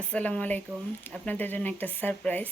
আসসালামু আলাইকুম। আপনাদের জন্য একটা সারপ্রাইজ।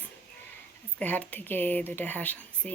আজকে হাট থেকে দুইটা হাঁস আনছি।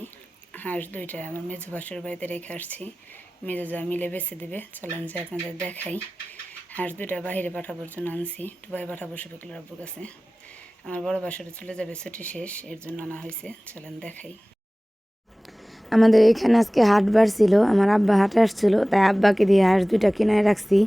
হাঁস দুইটা আমার মেজো ভাসুর বাড়িতে রেখে আসছি। মেজো যা মিলে বেছে দেবে। চলেন যে আপনাদের দেখাই। হাঁস দুইটা বাইরে পাঠাবোর জন্য আনছি। দুবাই পাঠাবো শফিকুল আব্বুর কাছে। আমার বড় বাসুরে চলে যাবে ছুটি শেষ, এর জন্য আনা হয়েছে। চলেন দেখাই। আমাদের এখানে আজকে হাটবার ছিল, আমার আব্বা হাটে আসছিল, তাই আব্বাকে দিয়ে হাঁস দুইটা কিনায় রাখছি।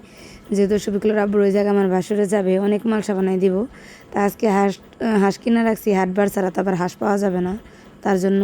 যেহেতু শফিকুলের আব্বুর ওই জায়গায় আমার ভাসুরে যাবে, অনেক মালসা বানাই দিব। তা আজকে হাঁস হাঁস কিনা রাখছি, হাটবার ছাড়া তো আবার হাঁস পাওয়া যাবে না, তার জন্য।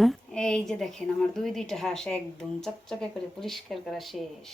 এই যে দেখেন, আমার দুই দুইটা হাঁস একদম চকচকে করে পরিষ্কার করা শেষ।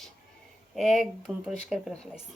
একদম পরিষ্কার করে ফেলাইছি।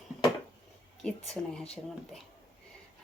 কিচ্ছু নেই হাঁসের মধ্যে।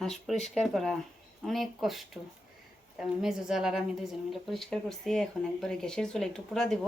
হাঁস পরিষ্কার করা অনেক কষ্ট। মেজো জাল আর আমি দুজন মিলে পরিষ্কার করছি। এখন একবারে গ্যাসের চুলে একটু পোড়া দিব।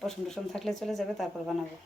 পশম টসম থাকলে চলে যাবে, তারপর বানাবো।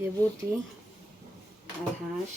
যে বটি আর হাঁস,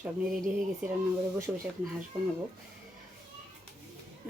সব নিয়ে রেডি হয়ে গেছি। রান্না করে বসে বসে এখন হাঁস বানাবো।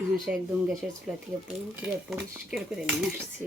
হাঁস একদম গ্যাসের চুলা থেকে পুরো পরিষ্কার করে নিয়ে আসছি।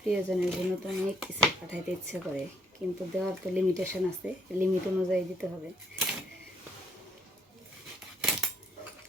প্রিয়জনের জন্য তো অনেক কিছু পাঠাইতে ইচ্ছে করে। কিন্তু দেওয়ার তো লিমিটেশন আছে লিমিট অনুযায়ী দিতে হবে।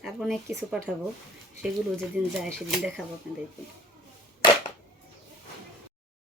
আর অনেক কিছু পাঠাবো, সেগুলো যেদিন যায় সেদিন দেখাবো আপনাদেরকে।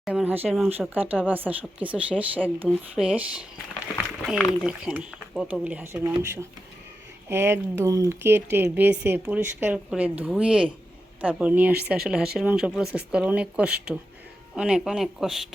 যেমন হাঁসের মাংস, কাটা, বাছা সব কিছু শেষ, একদম ফ্রেশ এই দেখেন কতগুলি হাঁসের মাংস। একদম কেটে, বেছে, পরিষ্কার করে ধুয়ে তারপর নিয়ে আসছে। আসলে হাঁসের মাংস প্রসেস করা অনেক কষ্ট, অনেক অনেক কষ্ট।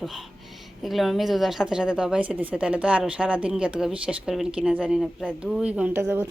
এগুলো আমার মেজোদার সাথে সাথে তো বাইসে দিছে, তাহলে তো আরও সারাদিন গেত বিশ্বাস করবেন কিনা জানি না, প্রায় দুই ঘণ্টা যাবৎ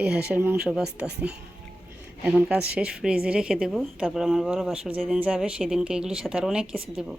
এই হাঁসের মাংস বাঁচতাছি। এখন কাজ শেষ ফ্রিজে রেখে দেবো, তারপর আমার বড় বাসুর যেদিন যাবে সেদিনকে এগুলির সাথে আর অনেক কিছু দেবো।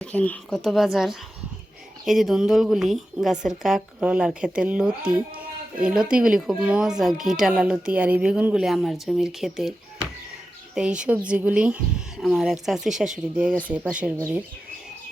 দেখেন কত বাজার। এই যে দন্দলগুলি, গাছের কাকরল আর ক্ষেতের লতি, এই লতিগুলি খুব মজা, ঘিটালা লতি আর এই বেগুনগুলি আমার জমির ক্ষেতের। তো এই সবজিগুলি আমার এক চাচি শাশুড়ি দিয়ে গেছে, পাশের বাড়ির।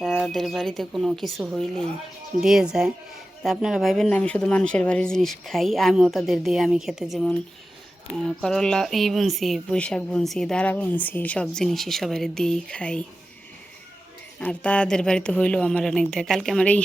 তাদের বাড়িতে কোনো কিছু হইলেই দিয়ে যায়। তা আপনারা ভাইবেন না, আমি শুধু মানুষের বাড়ির জিনিস খাই, আমিও তাদের দিয়ে আমি খেতে যেমন করলা এই বুনছি পুঁই শাক বুনছি দাঁড়া বুনছি, সব জিনিসই সবাই দিয়েই খাই। আর তাদের বাড়িতে হইলেও আমার অনেক দেয়। কালকে আমার এই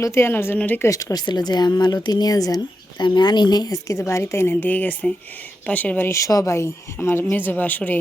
লতি আনার জন্য রিকোয়েস্ট করছিল যে, আম্মা, লতি নিয়ে যান। তা আমি আনি নি আজকে তো বাড়িতে এনে দিয়ে গেছে। পাশের বাড়ির সবাই, আমার মেজো বাসুরে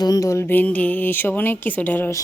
দুন্দুল, ভেন্ডি, এইসব অনেক কিছু ঢেঁড়স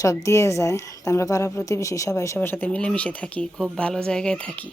সব দিয়ে যায়। তা আমরা পাড়া প্রতিবেশী সবাই সবার সাথে মিলেমিশে থাকি, খুব ভালো জায়গায় থাকি।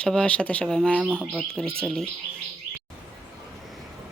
সবার সাথে সবাই মায়া মহব্বত করে চলি।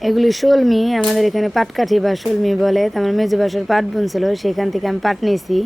এগুলি শোলমি, আমাদের এখানে পাটকাঠি বা শোলমি বলে। তো আমার মেজো বাসর পাট বুনছিল, সেখান থেকে আমি পাট নিয়েছি।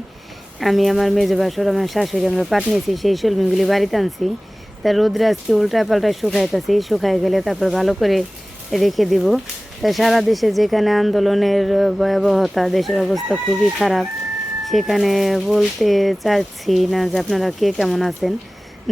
আমি আমার মেজো বাসর, আমার শাশুড়ি আমরা পাট নিয়েছি, সেই শোলমিগুলি বাড়িতে আনছি। তা রোদ্রে আজকে উল্টায় পাল্টায় শুকাইতেছি শুকাই গেলে তারপর ভালো করে রেখে দিব। তা সারা দেশে যেখানে আন্দোলনের ভয়াবহতা, দেশের অবস্থা খুবই খারাপ। সেখানে বলতে চাচ্ছি না যে আপনারা কে কেমন আছেন।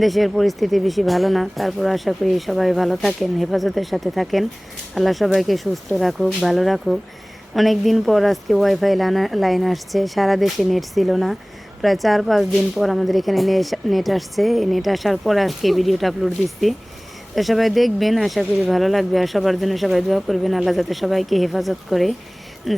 দেশের পরিস্থিতি বেশি ভালো না, তারপর আশা করি সবাই ভালো থাকেন, হেফাজতের সাথে থাকেন। আল্লাহ সবাইকে সুস্থ রাখুক, ভালো রাখুক। অনেক দিন পর আজকে ওয়াইফাই লাইন আসছে, সারা দেশে নেট ছিল না। প্রায় চার পাঁচ দিন পর আমাদের এখানে নেট আসছে। এই নেট আসার পর আজকে ভিডিওটা আপলোড দিচ্ছি। তো সবাই দেখবেন, আশা করি ভালো লাগবে। আর সবার জন্য সবাই দোয়া করবেন, আল্লাহ যাতে সবাইকে হেফাজত করে।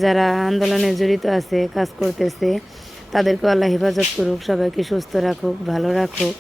যারা আন্দোলনে জড়িত আছে, কাজ করতেছে, তাদেরকেও আল্লাহ হেফাজত করুক, সবাইকে সুস্থ রাখুক, ভালো রাখুক।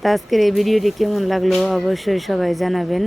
তা আজকের এই ভিডিওটি কেমন লাগল অবশ্যই সবাই জানাবেন,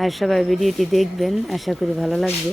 আর সবাই ভিডিওটি দেখবেন, আশা করি ভালো লাগবে।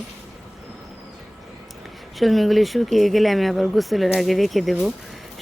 শলমিগুলি শুকিয়ে গেলে আমি আবার গোসলের আগে রেখে দেবো।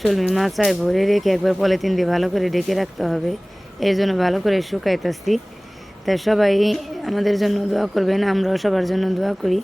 শলমি মাচায় ভরে রেখে একবার পলিথিন দিয়ে ভালো করে ডেকে রাখতে হবে। এর জন্য ভালো করে শুকাইতেছি। তাই সবাই আমাদের জন্য দোয়া করবেন, আমরাও সবার জন্য দোয়া করি।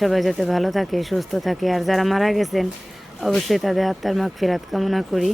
সবাই যাতে ভালো থাকে, সুস্থ থাকে। আর যারা মারা গেছেন, অবশ্যই তাদের আত্মার মাগ ফেরাত কামনা করি।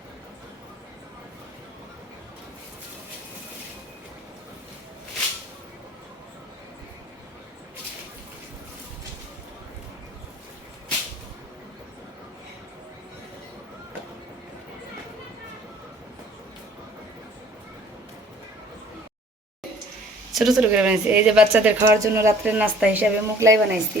ছোট ছোট করে বানাইছি। এই যে বাচ্চাদের খাওয়ার জন্য রাত্রের নাস্তা হিসাবে মোগলাই বানাইছি।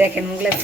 দেখেন মোগলাই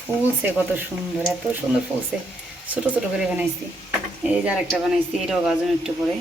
ফুলছে কত সুন্দর, এত সুন্দর ফুলছে। ছোট ছোট করে বানাইছি। এই যে আরেকটা বানাইছি, এটাও বাজন একটু পরে।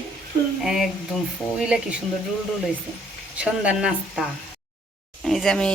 একদম ফুইলা কি সুন্দর ডুল ডুল হয়েছে সন্ধ্যার নাস্তা। এই যে আমি,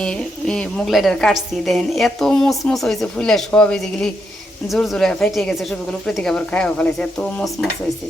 এই মুগলাইটার কাটছি, দেখেন এত মোসমোস হয়েছে ফুলে সব এই যেগুলি জোর জোরে ফাইটে গেছে, সবগুলো আবার খাওয়া ফেলেছে এত মোসমোস হয়েছে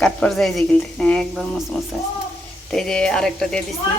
কাটপার যায় যেগুলি একবার মোসমোস আছে তো এই যে আরেকটা দিয়ে দিচ্ছি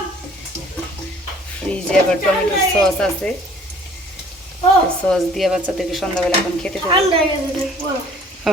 ফ্রিজে আবার টমেটোর সস আছে। সস দিয়ে বাচ্চাদেরকে সন্ধ্যাবেলা এখন খেতে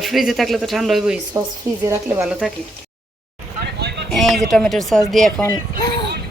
ফ্রিজে থাকলে তো ঠান্ডা হইবই সস ফ্রিজে রাখলে ভালো থাকে। এই যে টমেটোর সস দিয়ে এখন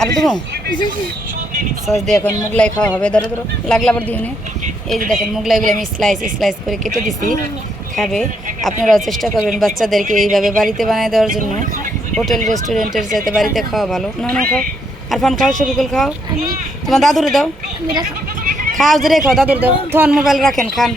আর দেবো সস দিয়ে এখন মুগলাই খাওয়া হবে ধরো ধরো। লাগলে আবার নে। এই যে দেখেন মুগলাইগুলো আমি স্লাইস স্লাইস করে কেটে দিছি। খাবে। আপনারাও চেষ্টা করবেন বাচ্চাদেরকে এইভাবে বাড়িতে বানিয়ে দেওয়ার জন্য। হোটেল রেস্টুরেন্টের যাইতে বাড়িতে খাওয়া ভালো। না না খাও। আর ফান খাও সবিকল খাও। তোমার দাদুরে দাও। খাও খাও যে রেখাও দাদুর দাও। তখন মোবাইল রাখেন খান।